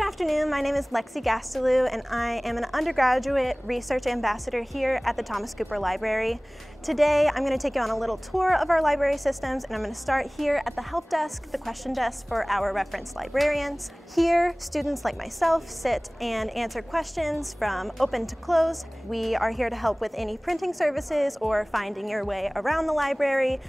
afternoon, my name is Lexi Gastelou and I am an undergraduate research ambassador here at the Thomas Cooper Library. Today I'm going to take you on a little tour of our library systems and I'm going to start here at the help desk, the question desk for our reference librarians. Here, students like myself sit and answer questions from open to close. We are here to help with any printing services or finding your way around the library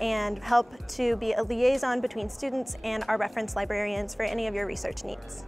and help to be a liaison between students and our reference librarians for any of your research needs.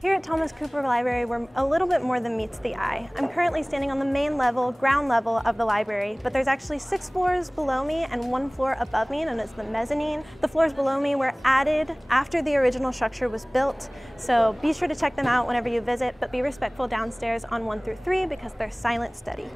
Here at Thomas Cooper Library, we're a little bit more than meets the eye. I'm currently standing on the main level, ground level of the library, but there's actually six floors below me and one floor above me, and it's the mezzanine. The floors below me were added after the original structure was built, so be sure to check them out whenever you visit, but be respectful downstairs on one through three because they're silent study.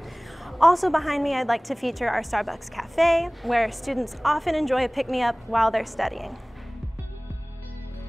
Also behind me, I'd like to feature our Starbucks Cafe, where students often enjoy a pick-me-up while they're studying.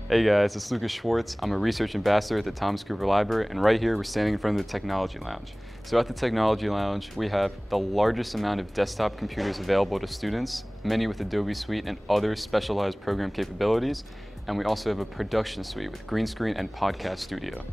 Hey guys, it's Lucas Schwartz. I'm a research ambassador at the Thomas Cooper Library, and right here we're standing in front of the Technology Lounge. So at the Technology Lounge, we have the largest amount of desktop computers available to students, many with Adobe Suite and other specialized program capabilities, and we also have a production suite with green screen and podcast studio.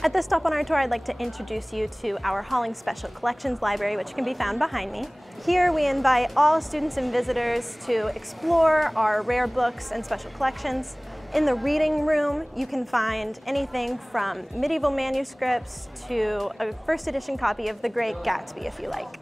At this stop on our tour, I'd like to introduce you to our Hollings Special Collections Library, which can be found behind me. Here we invite all students and visitors to explore our rare books and special collections. In the reading room, you can find anything from medieval manuscripts to a first edition copy of The Great Gatsby, if you like.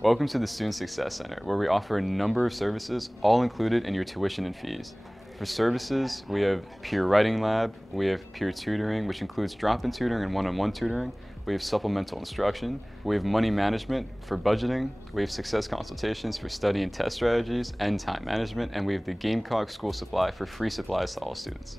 Welcome to the Student Success Center, where we offer a number of services, all included in your tuition and fees. For services, we have peer writing lab, we have peer tutoring, which includes drop-in tutoring and one-on-one -on -one tutoring. We have supplemental instruction. We have money management for budgeting. We have success consultations for study and test strategies and time management. And we have the Gamecock School Supply for free supplies to all students.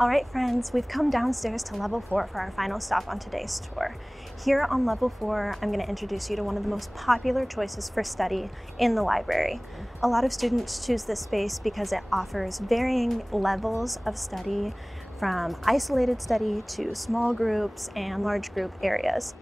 All right, friends, we've come downstairs to level four for our final stop on today's tour. Here on level four, I'm gonna introduce you to one of the most popular choices for study in the library. A lot of students choose this space because it offers varying levels of study from isolated study to small groups and large group areas.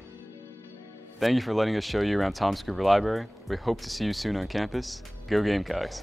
Thank you for letting us show you around Thomas Cooper Library. We hope to see you soon on campus. Go Gamecocks!